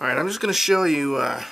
Alright, I'm just going to show you uh,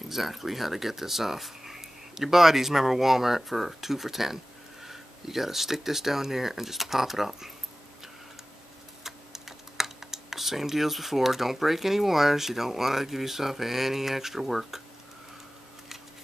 exactly how to get this off. Your bodies, remember Walmart for 2 for 10. You got to stick this down there and just pop it up. Same deal as before. Don't break any wires. You don't want to give yourself any extra work.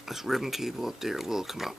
This ribbon cable up there will come up.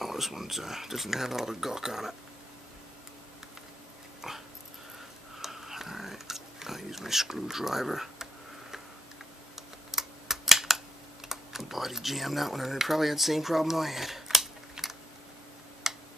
Oh, this one's uh, doesn't have all the gawk on it. Alright, I'll use my screwdriver. Body jam that one, and it probably had the same problem I had.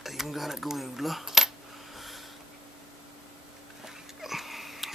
I even got it glued.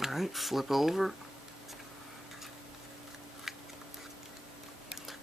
Alright, flip over.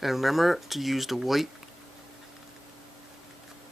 And remember to use the white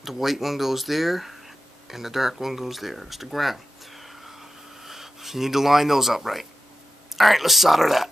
the white one goes there and the dark one goes there. It's the ground. So you need to line those up right. Alright, let's solder that.